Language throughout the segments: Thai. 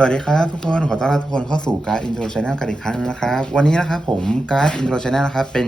สวัสดีครับทุกคนขอต้อนรับทุกคนเข้าสู่การ์ดอินโทรชแนลกันอีกครั้งนะครับ วันนี้นะครับผมการ์ดอินโทรชแนลนะครับ เป็น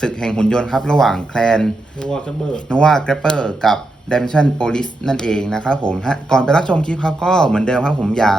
ศึกแห่งหุ่นยนต์ครับ ระหว่างแคลนนัวกันเบิร์ดนวาแกรปเปอร์กับ Dimension Police นั่นเองนะครับผมฮะก่อนไปรับชมคลิปครับก็เหมือนเดิมครับผมอย่า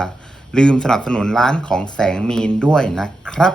ลืมสนับสนุนร้านของแสงมีนด้วยนะครับ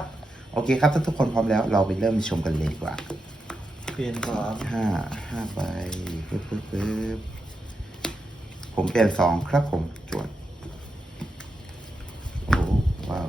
โอเคครับถ้าทุกคนพร้อมแล้วเราไปเริ่มชมกันเลยดีกว่าเปลี่ยนสามห้าห้าใบปึ๊บปึ๊บปึ๊บผมเปลี่ยนสองครับผมจวดโอ้ ว้าว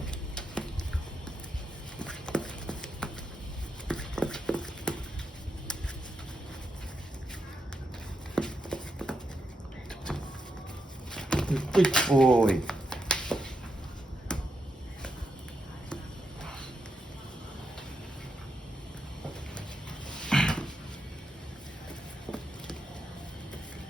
อุ๊ย โอ้ย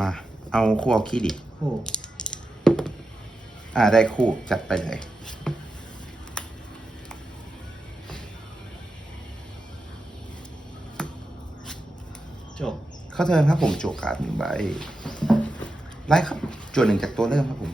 มา เอาคู่เอาขี้ดิโอ้อ่าได้คู่จัดไปเลย จบเข้าเทิร์นครับผมจั่วการ์ดหนึ่งใบไล่ครับจั่วหนึ่งจากตัวเริ่มครับผม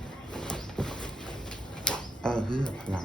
เออเฮือพลัง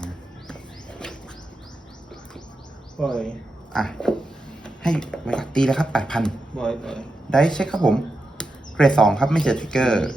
ปล่อยอะ ให้ไว้กัดตีเลยครับแปดพัน ปล่อยปล่อย ได้เช็คครับผม เกรดสองครับไม่เจอทริกเกอร์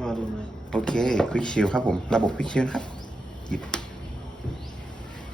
ว่าดูไหมโอเคควิกชิลครับผม ระบบควิกชิลครับ หยิบ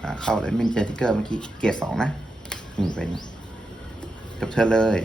อ่าเข้าเลยไม่เจอทริกเกอร์เมื่อกี้เกรดสองนะนี่เป็นจบเธอเลย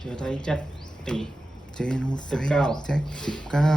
เจอไทยจัดตีเจนูไซสิบเก้าแจ็คสิบเก้า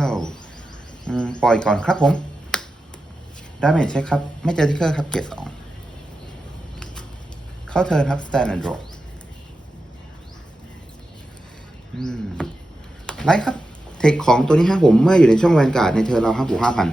อืมปล่อยก่อนครับผม ดาเมจเช็คครับ ไม่เจอทิกเกอร์ครับ เกรดสอง เข้าเทิร์นครับสแตนด์ดรออืมไลท์ครับ เทคของตัวนี้ครับผม เมื่ออยู่ในช่องแวนการ์ดในเทิร์นเราห้าบวกห้าพัน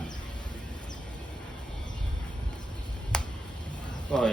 ปล่อย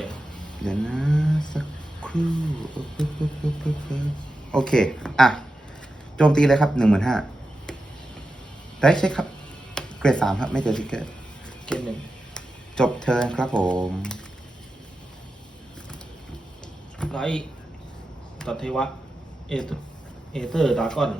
เดี๋ยวนะสักครู่ปึ๊บปึ๊บปึ๊บปึ๊บปึ๊บปึ๊บโอเค อะ โจมตีเลยครับหนึ่งหมื่นห้าได้เช็คครับ เกรดสามครับ ไม่เจอทิกเกอร์เกมหนึ่ง จบเทิร์นครับผมไลท์ตัดเทวะ เอเตอร์เอเตอร์ดากอน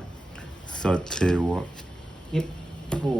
สดเชวะยิปทู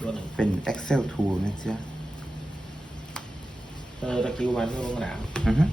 ตัวหนึ่งเป็น Excel tool นะจ๊ะเออตะกิวมันเมื่อลงสนามอือฮึ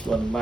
ส่วนใบ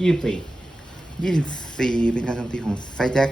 ยี่สิบสี่ยี่สิบสี่เป็นการโจมตีของไซแจ็ค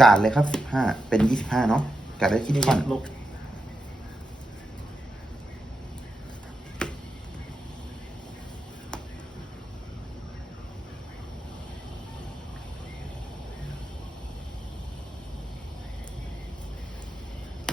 การ์ดเลยครับสิบห้าเป็นยี่สิบห้าเนาะการ์ดได้คิดนี่ก่อนลุก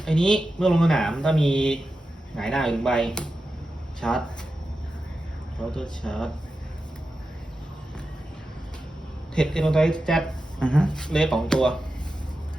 ไอ้นี้เมื่อลงสนามถ้ามีหงายหน้าอยู่หนึ่งใบชาร์จเคาน์เตอร์ชาร์จเทคเอโนไทแจ็คอือฮึเลสสองตัว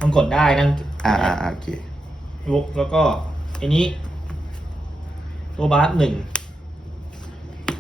มันกดได้นั่งอ่าอ่าอ่าโอเคลุกแล้วก็ไอ้นี้ ตัวบาสหนึ่ง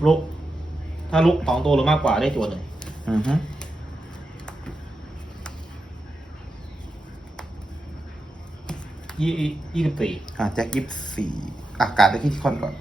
ลุก ถ้าลุกสองตัวหรือมากกว่าได้ตัวหนึ่งอือฮึยี่ยี่สิบสี่อ่าแจ็คยี่สิบสี่อะการ์ดได้คิดก่อนก่อน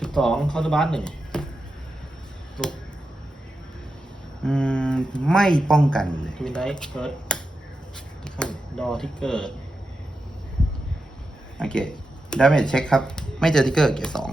สิบสองเคาน์เตอร์บาสหนึ่งลุก อืมไม่ป้องกันเลยทวินไดท์เฟิร์สขั้นดอทิกเกอร์โอเคดาเมจเช็คครับ ไม่เจอทิกเกอร์เกียร์สอง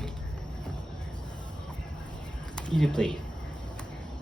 ยี่สิบสี่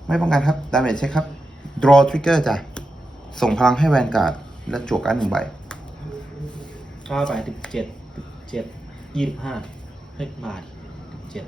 ไม่ป้องกันครับดาเมจเช็คครับ draw trigger จ้ะ ส่งพลังให้แวนการ์ด และจวกกันหนึ่งใบเก้าไปสิบเจ็ดสิบเจ็ดยี่สิบห้าเฮ้ยบาทสิบเจ็ด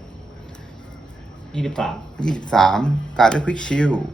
ยี่สิบสามยี่สิบสามการ์ดด้วย quick shield อะ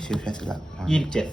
quick shield แค่สลับยี่สิบเจ็ด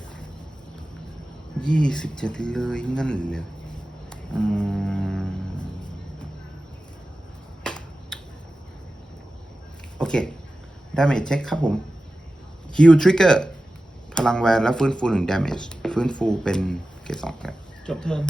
ยี่สิบเจ็ดเลยงั้นเลยอืมโอเค damage check ครับผม heal trigger พลังแวนแล้วฟื้นฟูหนึ่ง damage ฟื้นฟูเป็นเกรดสองครับจบเทิร์น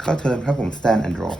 เข้าเทิร์นครับผม stand and draw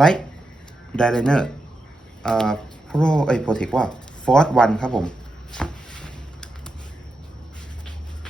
light ไดไลเนอร์เอ่อโปรเอ้ย โปรเทคว่าฟอร์ e วันครับผม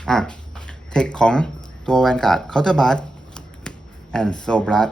อะ เทคของตัวแวนการ์ดเคาน์เตอร์บัสแอนด์โซบลัส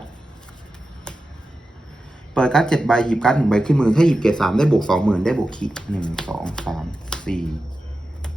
เปิดการ์ดเจ็ดใบหยิบการ์ดหนึ่งใบขึ้นมือ ถ้าหยิบเกรสามได้บวกสองหมื่นได้บวกคิดหนึ่งสองสามสี่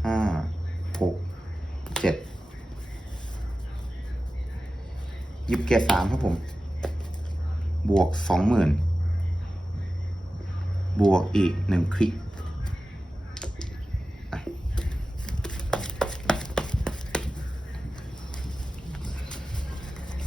ห้าหกเจ็ดหยิบเกรสามครับผม บวกสองหมื่น บวกอีกหนึ่งคลิกอะ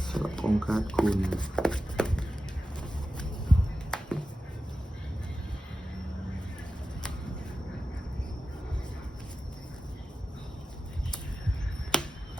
สลับองค์การคุณ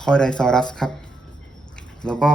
คอยไดซอรัสครับ แล้วก็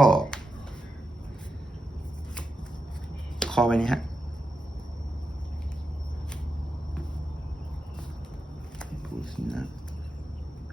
คอไว้นี้ฮะ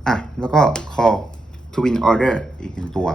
อะ แล้วก็คอ Twin Order อีกหนึ่งตัว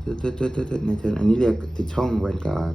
เตดเตดเตดเตดในเทิร์นอันนี้เรียกติดช่องแวนการ์ด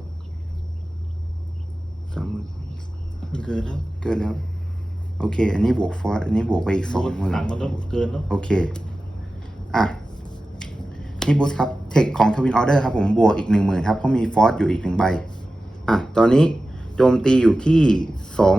สามหมื่นมันเกินแล้ว เกินแล้ว โอเค อันนี้บวกฟอร์สอันนี้บวกไปอีกสองหมื่นหลังมันต้องเกินแล้วโอเค อะ นี่บูสครับ เทคของทวินออเดอร์ครับผมบวกอีกหนึ่งหมื่นครับ เพราะมีฟอสอยู่อีกหนึ่งใบ อะ ตอนนี้โจมตีอยู่ที่สอง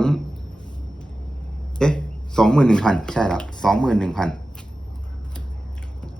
เอ๊ะ สองหมื่นหนึ่งพันใช่แล้วสองหมื่นหนึ่งพัน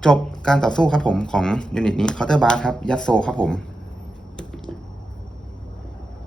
จบการต่อสู้ครับผมของยูนิตนี้เคาน์เตอร์บาร์ครับ ยัดโซครับผม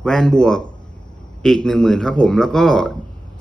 แวนบวกอีกหนึ่งหมื่นครับผม แล้วก็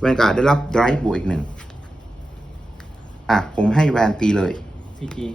แวนการ์ดได้รับไดรฟ์บวกอีกหนึ่งอะ ผมให้แวนตีเลยพี่จี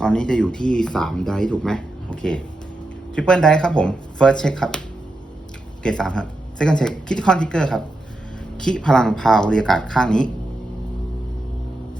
ตอนนี้จะอยู่ที่สามไดถูกไหมโอเคทริปเปิลไดครับผม first check ครับ เกรดสามครับ second check คิดคอนทิกเกอร์ครับ คิพลังพาวเรียกาศข้างนี้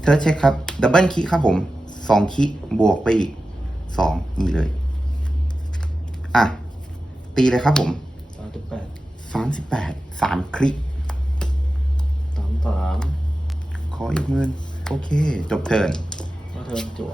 third check ครับดับเบิลคิครับผมสองคิบวกไปอีกสองนี่เลย อะ ตีเลยครับผมสามสิบแปดสามสิบแปดสามคลิกสามสามขออีกหมื่นโอเค จบเทิร์นก็เทิร์นจั่ว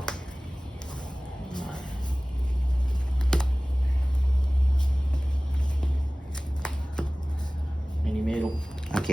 อันนี้ไม่ลุก โอเค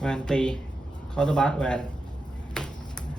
แวนตีเคาน์เตอร์บัสแวน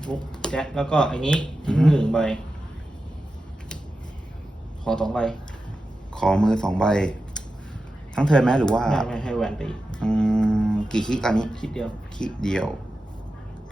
ลุกแจ็คแล้วก็ไอ้นี้ทิ้งอือฮึ หนึ่งใบ ขอสองใบขอมือสองใบ ทั้งเทิร์นไหมหรือว่า ไม่ไม่ให้แวนตี อืม กี่คลิกตอนนี้คิดเดียวคลิกเดียว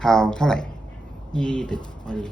พาวเท่าไหร่ยี่ติดพอดี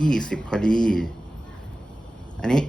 ยี่สิบพอดี อันนี้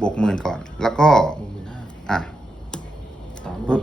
บวกหมื่นก่อน แล้วก็หนึ่งหมื่นห้าอะ สามหปึ๊มื่บ น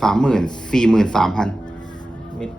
สามหมื่นสี่หมื่นสามพันมิด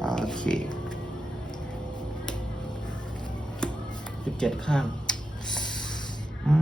โอเคสิบเจ็ดข้างอื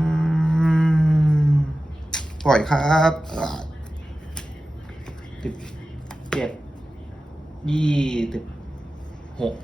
มปล่อยครับอ่า สิบเจ็ดยี่สิบหก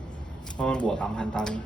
เพราะมันบวกสามพันตามนี้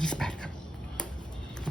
ยี่สิบแปดครับ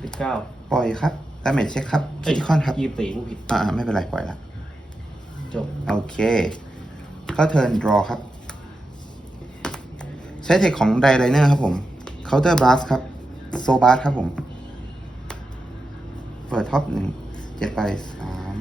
สิบเก้าปล่อยครับดาเมจเช็คครับคิดคอนครับยี่สิบสี่ผู้ผิดอ่าไม่เป็นไรปล่อยละจบโอเค เข้าเทิร์นรอครับ ใช้เทคของไดไลเนอร์ครับผมเคาน์เตอร์บ s สครับ โซบ s สครับผม เปิดท็อปหนึ่งเจ็ดไปสาม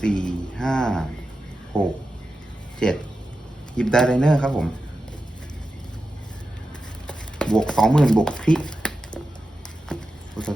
สี่ห้า หกเจ็ดหยิบไดไลเนอร์ครับผม บวกสองหมื่นบวกคลิกโอ้โห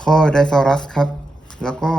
ข้อไดซอรัสครับ แล้วก็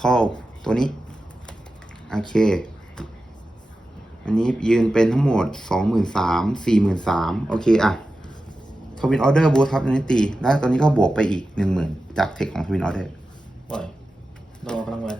ข้อตัวนี้ โอเค อันนี้ยืนเป็นทั้งหมดสองหมื่นสามสี่หมื่นสามโอเค อะ ทวินออเดอร์บูทครับอันนี้ตี แล้วตอนนี้ก็บวกไปอีกหนึ่งหมื่นจากเทคของทวินออเดอร์ปล่อยรอพลังแวน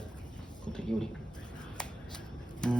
กดถึงยูดิอื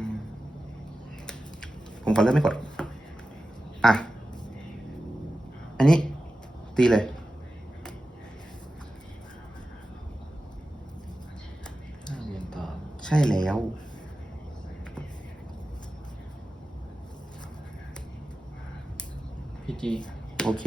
มผมขอเริ่มไม่กด อะ อันนี้ ตีเลยห้าหมื่นตามใช่แล้ว จีโอเค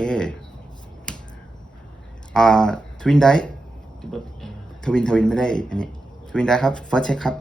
อ่าทวินไดดิเบิลเออทวินทวินไม่ได้อันนี้ทวินได้ครับ first check ครับ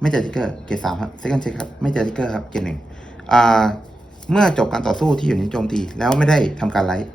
ไม่เจอทิกเกอร์เกรดสามครับ second check ครับไม่เจอทิกเกอร์ครับเกรดหนึ่งอ่าเมื่อจบการต่อสู้ที่อยู่ในโจมตี แล้วไม่ได้ทำการไลท์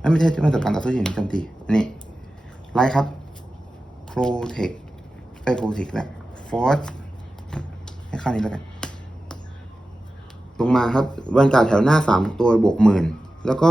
ไม่ไม่ใช่เมื่อจบการต่อสู้ที่อยู่ในโจมตีอันนี้ไลท์ครับ protect ไอ้ protect แล้ว force ให้ค่านี้แล้วกัน ลงมาครับแวนการ์ดแถวหน้าสามตัวบวกหมื่นแล้วก็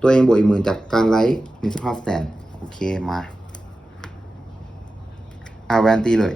ตัวเองบวกอีกหมื่นจากการไลท์ในสภาพสแตนโอเคมาอาแวนตีเลย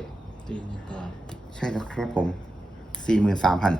ตีหนึ่งตาใช่แล้วครับผมสี่หมื่นสามพัน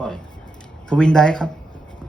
ปล่อย ทวินได้ครับ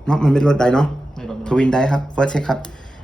เนาะมันไม่ลดได้เนาะ ไม่ลดไม่ทลดวินได้ครับเฟิร์สเช็คครับ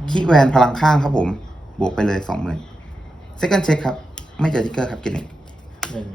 คีแวนพลังข้างครับผม บวกไปเลยสองหมื่นเซคันด์เช็คครับ ไม่เจอทิกเกอร์ครับเกณฑ์หนึ่งหนึ่ง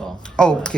สองโอเค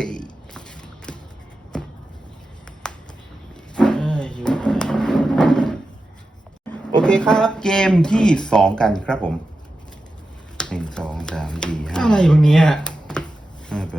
เอ้ยยูไป โอเคครับ เกมที่สองกันครับผมหนึ่งสองสามสี่ห้าอะไรวะเนี้ยห้าใบ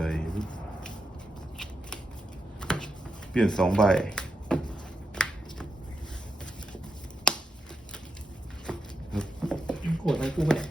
เปลี่ยนสองใบโกรธอะไรกูไปเนี่ย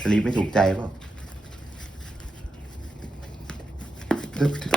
สลีปไม่ถูกใจเปล่าตึ๊บตึ๊บ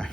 อะ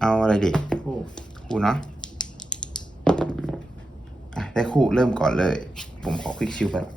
เอาอะไรดิโอ้ คู่เนาะอะได้คู่เริ่มก่อนเลย ผมขอคลิกชิวไปละ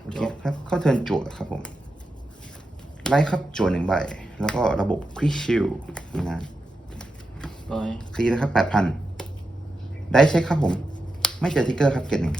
โอเคครับเข้าเทิร์นจั่วครับผม ไล่ครับจั่วหนึ่งใบ แล้วก็ระบบคลิกชิวนะปล่อยคลีนะครับแปดพันได้เช็คครับผม ไม่เจอทิกเกอร์ครับเกตหนึ่ง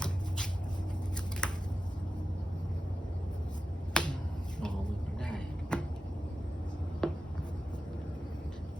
อ๋อมันได้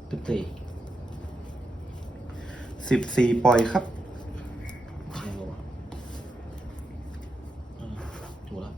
ตึ๊บตี สิบสี่ปล่อยครับใช่ปะวะเออถูกแล้ว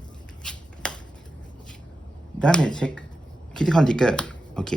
ดาเมจเช็คคิติคอนทิกเกอร์โอเค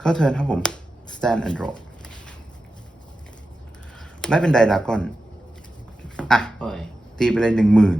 เข้าเทิร์นครับผม stand and draw ไล่เป็นไดดากอน อะ ปล่อยตีไปเลยหนึ่งหมื่น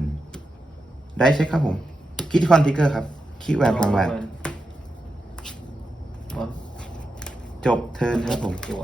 ได้เช็คครับผม คิติคอนทิกเกอร์ครับ คิแวนพลังแวนบอลจบเทิร์นครับผม จั่ว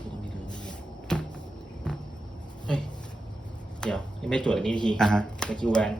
กูต้องมีเรื่องนี้เฮ้ย เดี๋ยวยังไม่จวดอันนี้ทีอะฮะสกิลแวน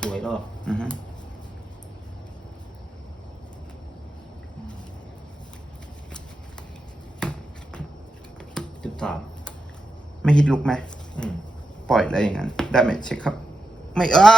สวยรอบอือฮึสิบสามไม่ฮิตลุกไหมอืม ปล่อยอะไรอย่างนั้นดาเมจเช็คครับ ไม่อ้า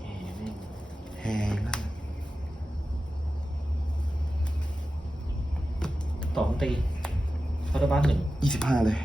แหมแม่ง แหงนั่น สอง ตีเขาได้บ้านหนึ่งยี่สิบห้าเลย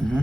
อือฮึ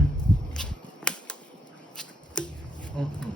อื้อหือ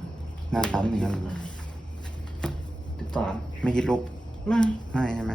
หน้าซ้ำอย่างนั้นเลยสิบสามไม่ฮิตลุกไม่ไม่ใช่ไหม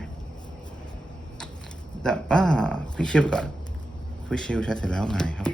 แต่อ่าควิกชิลก่อนควิกชิลใช้เสร็จแล้วไงครับ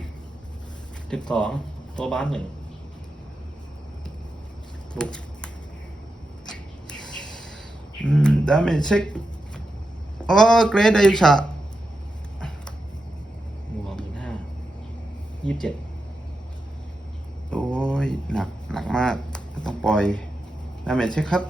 สิบสองตัวบ้านหนึ่ง ลุกอืมดาเมจเช็คโอ้เกรดไดชะหัวหมื่นห้ายี่สิบเจ็ด โอ้ย หนัก หนักมาก ต้องปล่อยดาเมจเช็คครับ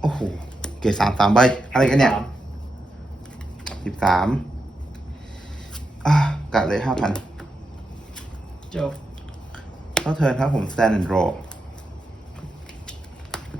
โอ้โห เกรดสามสามใบ อะไรกันเนี่ยสามสิบสามอะกัดเลยห้าพันจบ เข้าเทิร์นครับผม stand and draw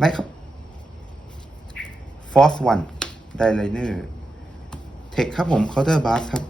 ไล่ครับ force one ไดไลเนอร์เทคครับผม counter blast ครับ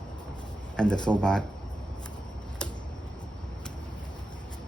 and the soul blast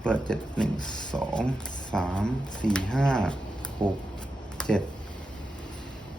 เปิดเจ็ดหนึ่งสองสามสี่ห้าหกเจ็ด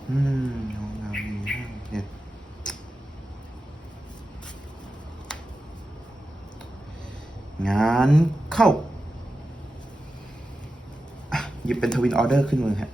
อืมของเรามีห้าเจ็ดงานเข้า หยิบเป็นทวินออเดอร์ขึ้นมือฮะ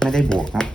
ไม่ได้บวกครับ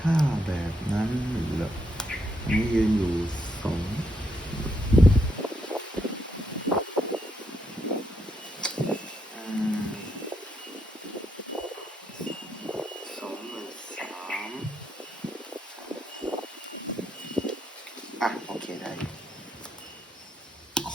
ถ้าแบบนั้นเหรออันนี้ยืนอยู่สอง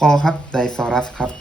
อครับไดซอรัสครับ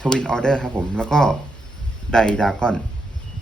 ทวินออเดอร์ครับผมแล้วก็ไดดากอน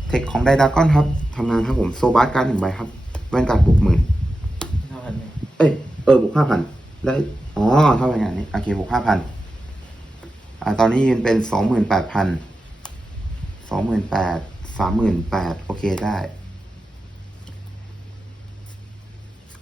เทคของไดดากอนครับทำงานครับผมโซบาร์การหนึ่งใบครับแว่นการดบวกหมื่นห้าพันเนี่ยเอ้ยเออบวกห้าพันแล้วอ๋อเท่าไหร่งานนี้โอเคบวกห้าพันอ่าตอนนี้ยืนเป็นสองหมื่นแปดพันสองหมื่นแปดสามหมื่นแปดโอเคได้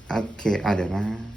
โอเคอะเดี๋ยวนะอะ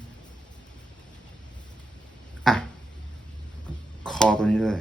คอตัวนี้เลย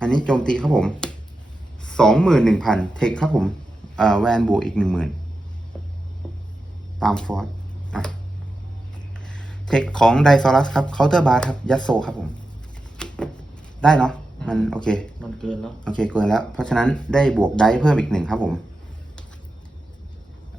อันนี้โจมตีครับผมสองหมื่นหนึ่งพันเทคครับผมเอ่อแวนบวกอีกหนึ่งหมื่นตามฟอร์สอะเทคของไดซอรัสครับเคาน์เตอร์บาร์ครับ ยัดโซครับผม ได้เนาะมันโอเค มันเกินแล้ว โอเคเกินแล้ว เพราะฉะนั้นได้บวกได้เพิ่มอีกหนึ่งครับผม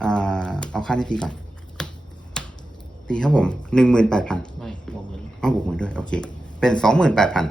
อ่าเอาค่านี้ตีก่อน ตีครับผมหนึ่งหมื่นแปดพันไม่บวกเหมือนเอาบวกหมื่นด้วย โอเค เป็นสองหมื่นแปดพัน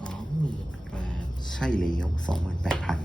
สองหมื่นแปดใช่แล้วสองหมื่นแปดพัน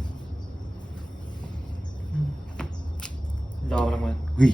ดอกรางวัลเฮ้ย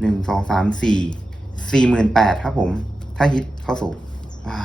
หนึ่งสองสามสี่สี่หมื่นแปดครับผม ถ้าฮิตเข้าสู่อ่า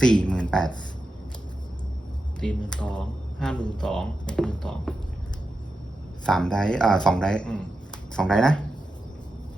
สี่หมื่นแปดสี่หมื่นสองห้าหมื่นสองหกหมื่นสองสามได้อ่าสองได้อืม สองได้นะ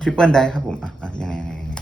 ทริปเปิลได้ครับผม อะอะยังไงยังไงยังไง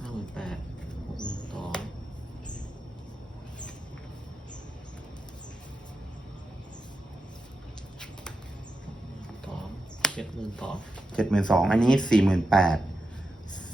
ห้าหมื่นแปดหกหมื่นสองสองเจ็ดหมื่นสองเจ็ดหมื่นสองอันนี้สี่หมื่นแปด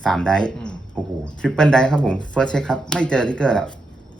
สามได้อืมโอ้โหทริปเปิลได้ครับผมเฟิร์สเช็คครับ ไม่เจอทิกเกอร์แล้ว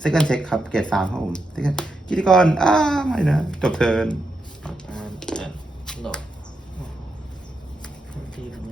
เซคันด์เช็คครับ เกรดสามครับผม second กิติกรอ้าไม่นะ จบเทิร์นตามอะดอกที่ทำไม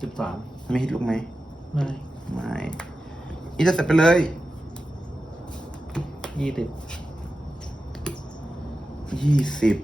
สิบสามไม่ฮิตลูกไหม ไม่ ไม่อีจะเสร็จไปเลยยี่สิบยี่สิบ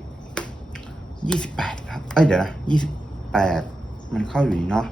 ยี่สิบแปดครับ เอ้ยเดี๋ยวนะยี่สิบแปดมันเข้าอยู่นี่เนาะ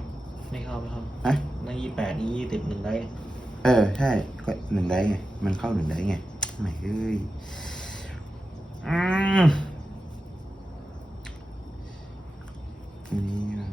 ไม่เข้าไม่เข้านะนั่นยี่แปดนี่ยี่สิบหนึ่งได้ เออ ใช่ ก็หนึ่งได้ไง มันเข้าหนึ่งได้ไงไม่เอ้ยอืมอันนี้เรา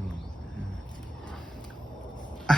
อะ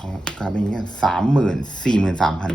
ขอกลับไปอย่างเงี้ยสามหมื่นสี่หมื่นสามพัน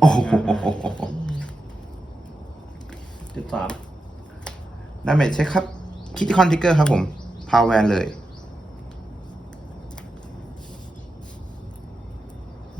โอ้โหสิบสามดาเมจเช็คครับ คิดคอนทิกเกอร์ครับผม พาวแวนเลย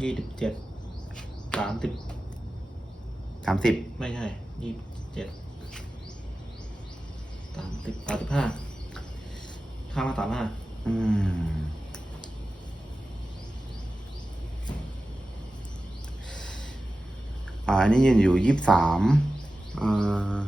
ยี่สิบเจ็ดสามสิบสามสิบไม่ใช่ยี่สิบเจ็ดสามสิบสามสิบห้าข้ามมาสามห้า อืม อ่าอันนี้ยืนอยู่ยี่สิบสามอ่า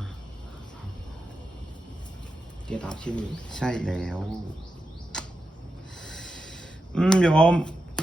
เกียร์ตามชื่อมือใช่แล้ว อืมยอม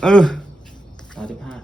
เออสามสิบห้า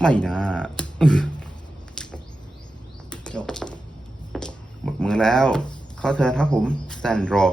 ไม่นะอื้อจบหมดมือแล้วเข้าเทิร์นครับผมสแตนดรอ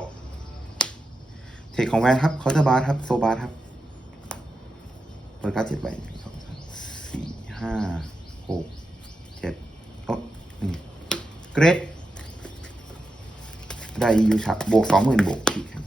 เทคของแวนครับเคาน์เตอร์บาร์ครับโซบาร์ครับเปิดการ์ดเจ็ดใบหนึ่งสองสามสี่ห้าหกเจ็ดโอ้นี่เกรดได้ยูชับบวกสองหมื่นบวกอีกครับ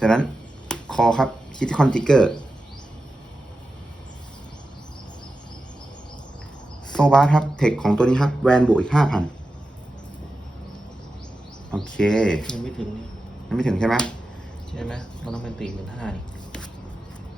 จากนั้นคอครับคิติคอนติเกอร์ โซ บาร์ครับ เทคของตัวนี้ครับ แวนบวกอีกห้าพันโอเค ยังไม่ถึงนี่ยังไม่ถึงใช่ไหมใช่ไหมมันต้องเป็นตีหมื่นห้านี่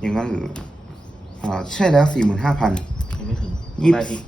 อย่างนั้นหรืออ่าใช่แล้วสี่หมื่นห้าพันยังไม่ถึงยี่สิบได้อีก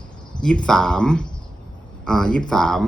ยี่สามอ่ายี่สาม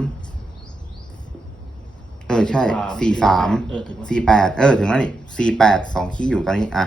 เออใช่สี่สามเออถึงแล้วสี่แปดเออถึงแล้วนี่สี่แปดสองคีย์อยู่ตอนนี้อะ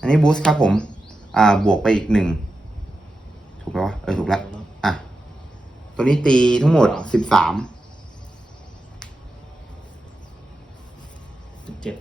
อันนี้บูสต์ครับผม อ่าบวกไปอีกหนึ่งถูกไหมวะเออถูกแล้วอะ ตัวนี้ตีทั้งหมดสิบสามสิบเจ็ด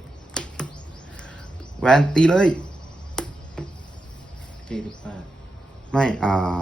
แวนตีเลย สี่สิบแปดไม่อ่า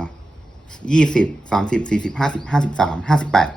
ยี่สิบสามสิบสี่สิบห้าสิบห้าสิบสามห้าสิบแปด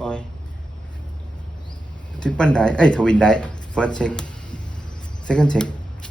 ปล่อยทริปเปิลไดเอ้ยทวินไดเฟิร์สเช็คเซคันด์เช็ค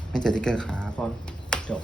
ไม่เจอติ๊กเกอร์ครับฟอนจบ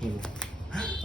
หิว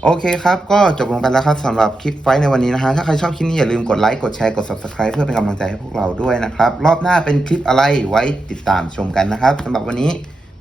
โอเคครับ ก็จบลงไปแล้วครับสำหรับคลิปไฟในวันนี้นะฮะ ถ้าใครชอบคลิปนี้อย่าลืมกดไลค์ กดแชร์ กด subscribe เพื่อเป็นกำลังใจให้พวกเราด้วยนะครับ รอบหน้าเป็นคลิปอะไรไว้ติดตามชมกันนะครับสำหรับวันนี้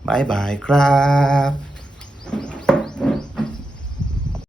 บายบายครับ